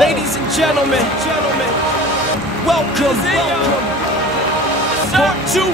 Ladies and gentlemen, gentlemen, welcome, welcome. Part two.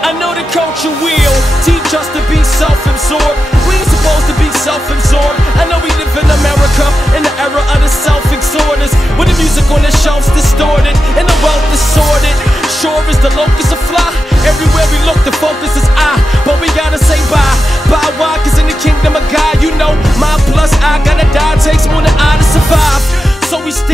I know the culture will teach us to be self-absorbed. We ain't supposed to be self-absorbed. I know we live in America in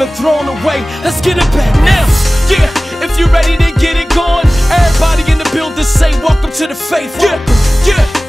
been thrown away. Let's get it back now. Yeah, if you're ready to get it going, everybody in the building say, Welcome to the faith. Yeah, yeah.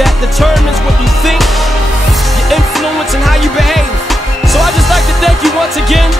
That determines what you think, your influence, and how you behave. So I just like to thank you once again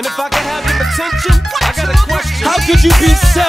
And if I can have your attention, I got a question. How could you be so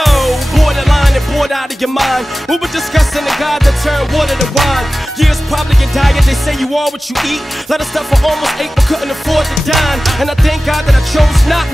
borderline and bored out of your mind? We were discussing the God that turned water to wine. Years probably your diet, they say you are what you eat. Let us stuff for almost eight, but couldn't afford to dine. And I thank God that I chose not.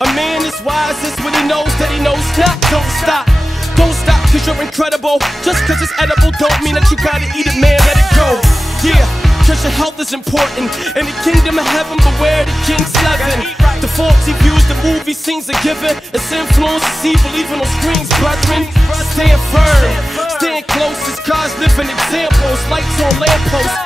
A man is wisest when he knows that he knows not. Don't stop. Don't stop cause you're incredible. Just cause it's edible don't mean that you gotta eat it, man. Let it go. Yeah. Cause your health is important In the kingdom of heaven, beware the king's living The faulty views, the movie scenes are given. It's influence to evil even on screens, brethren. Stand firm, stand close as God's living examples. Lights on lampposts,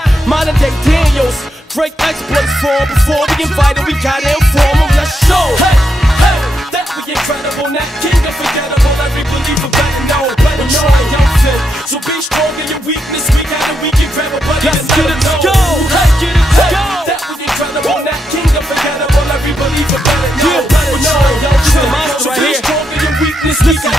modern day Daniels. Great exploits for. Before we invited, we gotta inform them Let's show Hey, hey, that we incredible. That king unforgettable Every believer better know, better know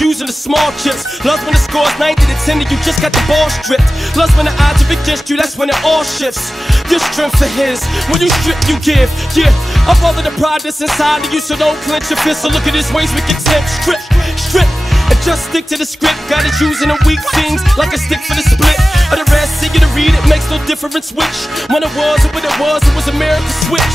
using the small chips. Loves when the score's 90 to 10 and you just got the ball stripped. Loves when the odds are against you, that's when it all shifts. Your strength for his, when you strip, you give. Yeah, I'm all the pride that's inside of you, so don't clench your fist. So look at his ways, we can tempt. Strip, strip. And just stick to the script. Got it using the weak things like a stick for the split. Or the rest, see you to read it makes no difference which. When it was when it was, it was America switch,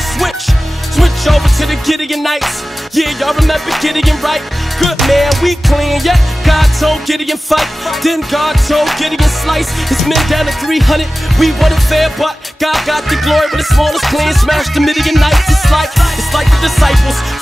switch. Switch over to the Gideon Knights. Yeah, y'all remember Gideon, right? Good man, we clean. Yeah, God told Gideon fight. Then God told Gideon slice his men down to 300. We wasn't fair, but God got the glory when the smallest clan smashed the Midianites.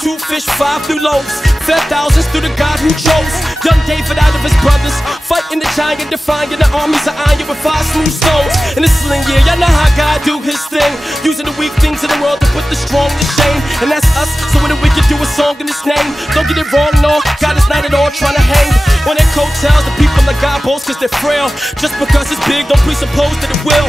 Two fish, five new loaves. Fed thousands through the God who chose. Young David out of his brothers. Fighting the giant, defying the armies of iron with five smooth stones. In a sling, yeah, y'all know how God do his thing. Using the weak things in the world to put the strong to shame. And that's us, so when the wicked do a song in his name. Don't get it wrong, no. God is not at all trying to hang. On their coattails, the people of God boast cause they're frail. Just because it's big, don't presuppose that it will.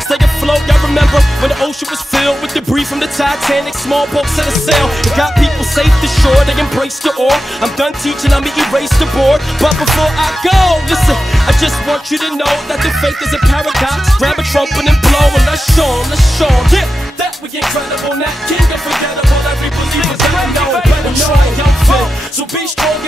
Stay afloat, y'all remember when the ocean was filled with debris from the Titanic. Small boats set a sail. It got people safe to shore, they embrace the oar. I'm done teaching, I'ma erase the board. But before I go, listen, I just want you to know that the faith is a paradox. Grab a trumpet and blow, and let's show let's show. Yeah, that we incredible, that king unforgettable. Every believer gotta know, better triumphant. So be strong